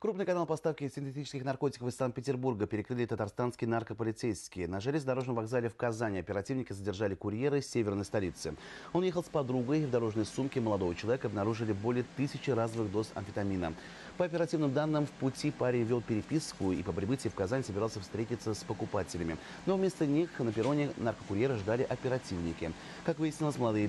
Крупный канал поставки синтетических наркотиков из Санкт-Петербурга перекрыли татарстанские наркополицейские. На железнодорожном вокзале в Казани оперативники задержали курьера из северной столицы. Он ехал с подругой, и в дорожной сумке молодого человека обнаружили более тысячи разовых доз амфетамина. По оперативным данным, в пути парень вел переписку и по прибытии в Казань собирался встретиться с покупателями. Но вместо них на перроне наркокурьера ждали оперативники. Как выяснилось, молодые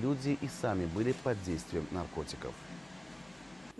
люди и сами были под действием наркотиков.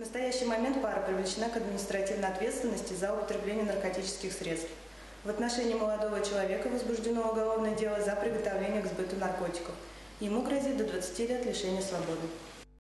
В настоящий момент пара привлечена к административной ответственности за употребление наркотических средств. В отношении молодого человека возбуждено уголовное дело за приготовление к сбыту наркотиков. Ему грозит до 20 лет лишения свободы.